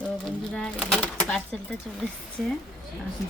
তো বন্ধুরা, এই পার্সেলটা চলে এসছে।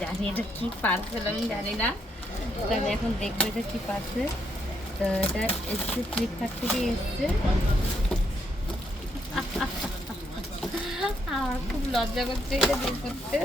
জানি এটা কি পার্সেল আমি জানি না। তো আমি এখন দেখব এটা কি পার্সেল তো এটা এসছে ফ্লিপকার্ট থেকে এসছে। আমার খুব লজ্জা করছে এটা বের করতে।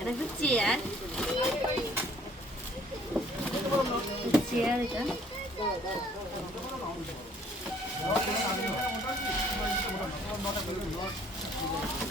এটা একটা চেয়ার চেয়ার এটা।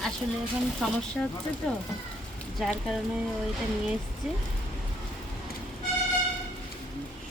আসলে এখন সমস্যা হচ্ছে তো যার কারণে ওইটা নিয়ে এসছে।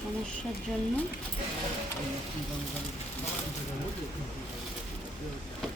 সমস্যার জন্য।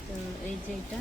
তো এই যে এটা।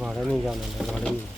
ঘরে নিয়ে যাও না ঘরে নিয়ে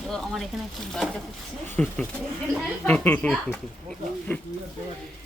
তো আমার এখানে একটু লজ্জা করছে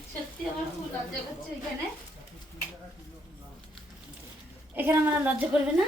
এখানে আমার লজ্জা করবে না?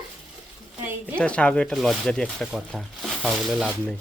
এটা স্বাভাবিক একটা লজ্জারই একটা কথা। খাওয়া বলে লাভ নেই।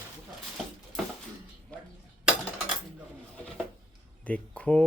দেখো।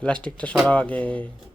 প্লাস্টিকটা সরাও আগে এই যে।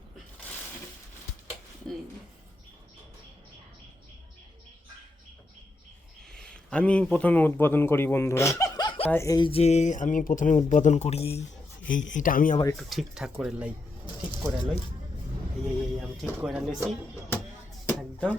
আমি প্রথমে উদ্বোধন করি, বন্ধুরা। এই যে আমি প্রথমে উদ্বোধন করি, এই এইটা আমি আবার একটু ঠিকঠাক করে লাই, ঠিক করে লই। এই এই এই, আমি ঠিক করে নিয়েছি একদম,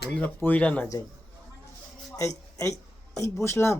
বন্ধুরা, পইরা না যাই। এই এই এই বসলাম।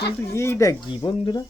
কিন্তু এইটা কি, বন্ধুরা?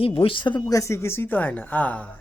এই বৈশা তো গেছি, কিছুই তো হয় না। আর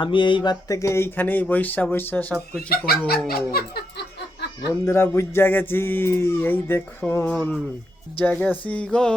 আমি এইবার থেকে এইখানেই বৈশা বৈশা সব কিছু করব। বন্ধুরা বুঝা গেছি। এই দেখুন বুঝা গেছি গো।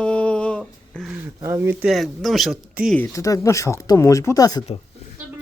আমি তো একদম সত্যি এটা তো একদম শক্ত মজবুত আছে তো।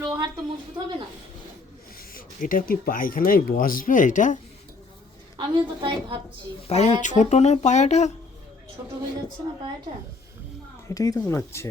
লোহার তো মজবুত হবে না? এটা কি পায়খানায় বসবে এটা? আমিও তো তাই ভাবছি। পায়া ছোট না পায়াটা? ছোট হয়ে যাচ্ছে না পায়াটা? এটাই তো মনে হচ্ছে।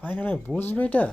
পায়খানায় বসবে এটা?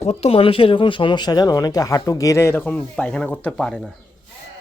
কত মানুষের এরকম সমস্যা জানো? অনেকে হাঁটু গেড়ে এরকম পায়খানা করতে পারে না।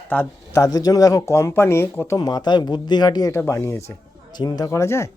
তা- তাদের জন্য দেখো কোম্পানি কত মাথায় বুদ্ধি খাটিয়ে এটা বানিয়েছে। চিন্তা করা যায়?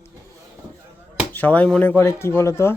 সবাই মনে করে কি বলতো?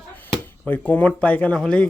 ওই কোমর পায়খানা হলেই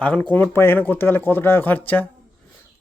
এখন কোমর পায়খানা করতে গেলে কত টাকা খরচা?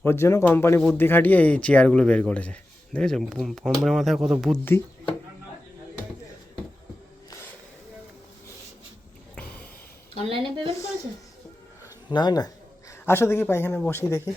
ওর জন্য কোম্পানি বুদ্ধি খাটিয়ে এই চেয়ারগুলো বের করেছে। দেখেছ? কোম্পানির মাথায় কত বুদ্ধি। অনলাইনে পেমেন্ট করেছ? না না। আসো দেখি পায়খানা বসি দেখি।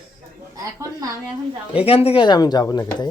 এখন না আমি এখন যাব। এখান থেকে আমি যাব নাকি তাই?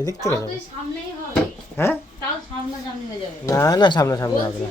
এদিক থেকে যাব। সামনেই হবে। হ্যাঁ? তাও সামনাসামনি হয়ে যাবে। না না সামনে সামনে হবে না।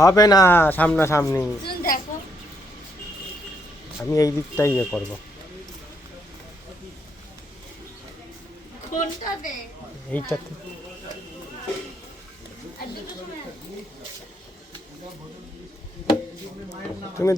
হবে না, সামনে সামনা সামনি দেখো। আমি এই দিকটাই ইয়ে করব। এইটাতে আর দুটো সময় আছে। তুমি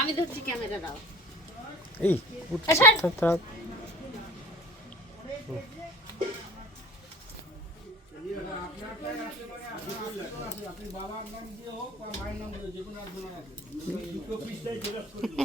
আমি ধরছি ক্যামেরা দাও এই আচ্ছা।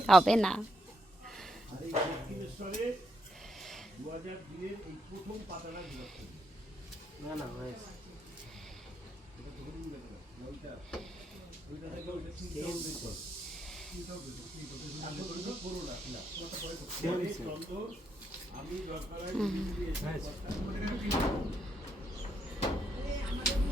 হবে না না না।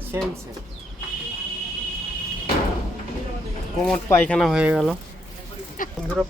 সেম পায়খানা হয়ে গেল। ধরো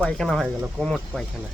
পায়খানা হয়ে গেল, কোমট পায়খানা।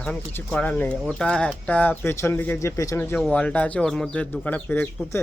এখন কিছু করার নেই। ওটা একটা পেছন দিকে, যে পেছনে যে ওয়ালটা আছে, ওর মধ্যে দোকানে পেরেক পুঁতে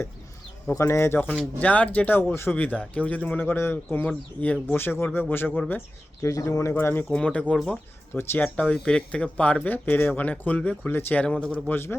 ওখানে যখন যার যেটা সুবিধা কেউ যদি মনে করে কোমর ইয়ে বসে করবে বসে করবে কেউ যদি মনে করে আমি কোমোটে করব তো চেয়ারটা ওই পেরেক থেকে পারবে পেরে ওখানে খুলবে খুলে চেয়ারের মতো করে বসবে।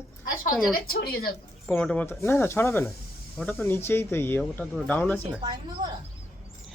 কোমোটের মতো না না ছড়াবে না। ওটা তো নিচেই তো ইয়ে ওটা তো ডাউন আছে না।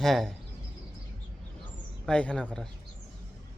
হ্যাঁ। পায়খানা করার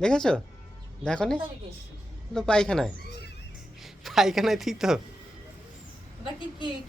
দেখেছ? দেখো নি? তো পায়খানায়। পায়খানায় ঠিক তো।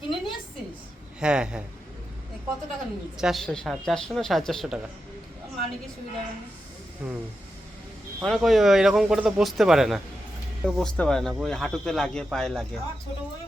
কিনে নিয়ে হ্যাঁ হ্যাঁ। কত টাকা নিয়েছে? চারশো সাড়ে চারশো না সাড়ে চারশো টাকা? মালিকের সুবিধা হুম। অনেক ওই এরকম করে তো বসতে পারে না। কেউ বসতে পারে না ওই হাঁটুতে লাগে পায়ে লাগে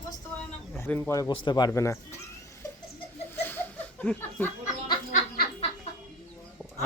বসতে পারে না। একদিন পরে বসতে পারবে না।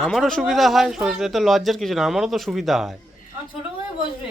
আমারও সুবিধা হয় তো লজ্জার কিছু না আমারও তো সুবিধা হয়। ছোট বসবে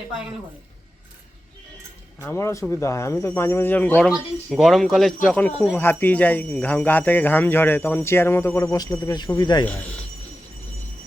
আমারও সুবিধা হয়। আমি তো মাঝে মাঝে যখন গরম গরমকালে যখন খুব হাঁপিয়ে যাই ঘাম গা থেকে ঘাম ঝরে তখন চেয়ার মতো করে বসলে তো বেশ সুবিধাই হয়।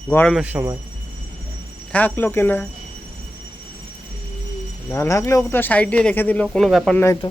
গরমের সময়। থাকল কিনা না? থাকলেও তো সাইডে রেখে দিল কোনো ব্যাপার নাই তো।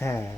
হ্যাঁ।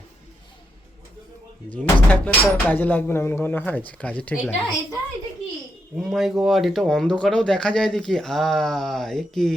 জিনিস থাকলে তো আর কাজে লাগবে না এমন কোনো হয় কাজে ঠিক লাগবে এটা এটা কি? ও মাই গড এটা অন্ধকারেও দেখা যায় দেখি। আ এ কি?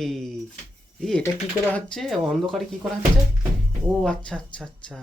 এই এটা কি করা হচ্ছে? অন্ধকারে কি করা হচ্ছে? ও আচ্ছা আচ্ছা আচ্ছা।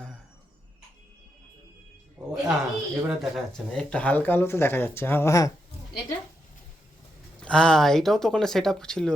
ও এবারে দেখা যাচ্ছে না। একটা হালকা আলো তো দেখা যাচ্ছে। হ্যাঁ হ্যাঁ। এটা? আ এটাও তো ওখানে সেট ছিল।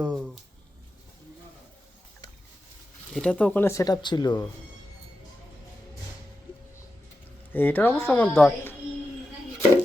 এটা তো ওখানে সেট ছিল। এইটার অবশ্য আমার দর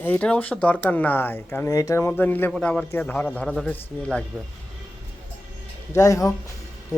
এইটার অবশ্য দরকার নাই কারণ এইটার মধ্যে নিলে পরে আবার কি ধরা ধরা ধরে লাগবে। যাই হোক।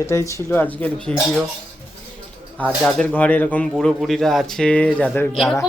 এটাই ছিল আজকের ভিডিও। আর যাদের ঘরে এরকম বুড়ো বুড়িরা আছে যাদের যারা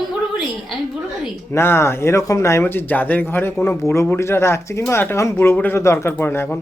না এরকম নাই বলছি যাদের ঘরে কোনো বুড়ো বুড়িরা রাখছে কিংবা এখন বুড়ো বুড়িরও দরকার পড়ে না এখন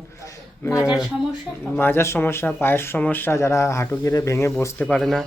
মাজার সমস্যা? পায়ের সমস্যা যারা হাঁটু গেড়ে ভেঙে বসতে পারে না।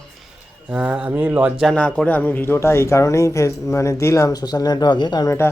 আমি লজ্জা না করে আমি ভিডিওটা এই কারণেই ফেস মানে দিলাম সোশ্যাল নেটওয়ার্কে কারণ এটা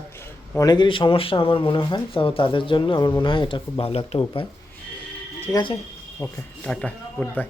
অনেকেরই সমস্যা আমার মনে হয় তো তাদের জন্য আমার মনে হয় এটা খুব ভালো একটা উপায়। ঠিক আছে? ওকে টাটা গুড বাই